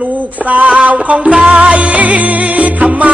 ลูกสาวของใครทำไม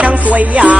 ช่างสวยอย่าง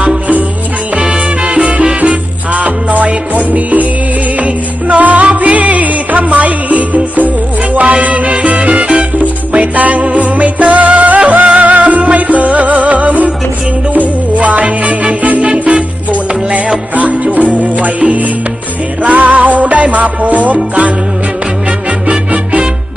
พบกัน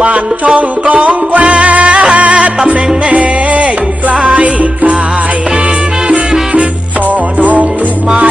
บ้านช่องกลองแควตำแหน่งแม่อยู่ใกล้ใครพ่อน้องรู้ไหม่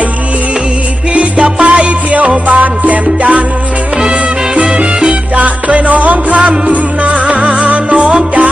พี่จะไปเที่ยวบ้านแจ่มจันทร์จะช่วยน้องทำนาน้องจ๋า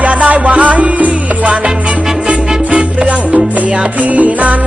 อย่าได้ไว้วัน เรื่องเมียพี่นั้น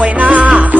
วยหน้าโอ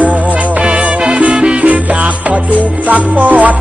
อยากขอจูบสักกอด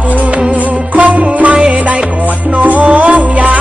คงไม่ได้กอดน้องยา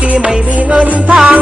ที่ไม่มีเงินทั้ง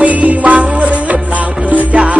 มีหวังหรือเปล่าเธอจ้า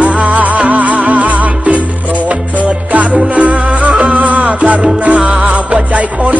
โปรดเถิดกรุณา กรุณาหัวใจคน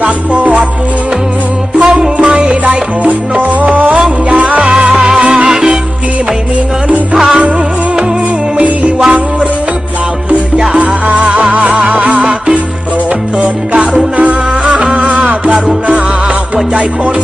สักกอดคงไม่ได้กอดน้องยาที่ไม่มีเงินทั้งมีหวังหรือเปล่าเธอจ้าโปรดเถิดกรุณา กรุณาหัวใจคน